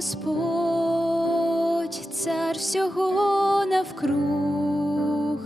Господь, цар всього навкруг,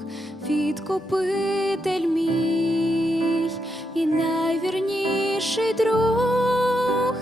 відкупитель мій і найвірніший друг,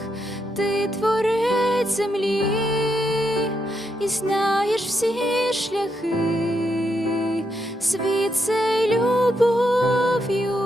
ти творець землі і знаєш всі шляхи, світ цей любов'ю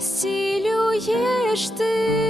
зцілюєш ти.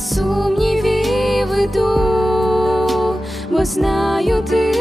Без сумнівів іду, бо знаю, ти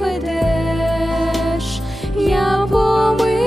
ведеш, я помиляюсь,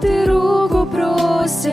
ти руку простягнеш,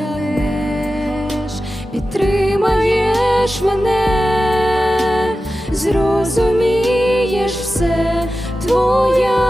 підтримаєш мене, зрозумієш все, твоя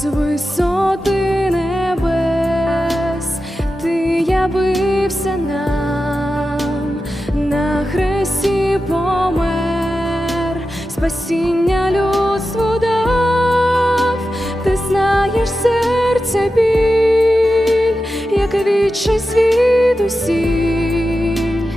з висоти небес. Ти явився нам, на хресті помер, спасіння людству дав, ти знаєш серця біль, як вічий світ усіль,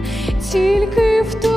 тільки в тобі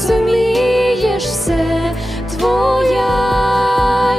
зрозумієш все, твоя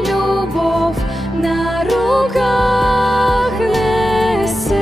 любов на руках несе,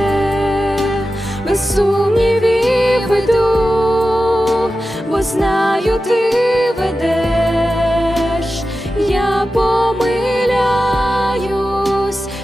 без сумнівів іду, бо знаю, ти ведеш, я помиляюсь,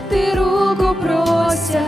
ти руку простягнеш,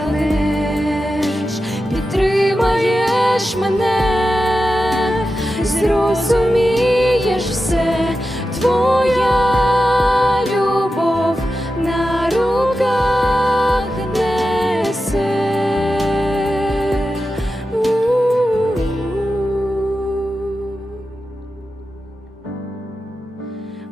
підтримаєш мене, зрозумієш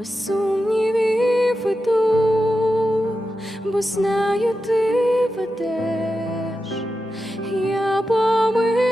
без сумнівів іду, бо знаю, ти ведеш, я помиляюсь,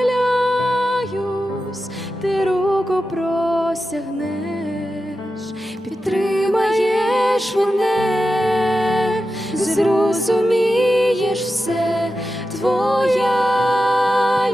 ти руку простягнеш, підтримаєш мене, зрозумієш все. Твоя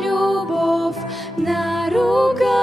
любов на руках.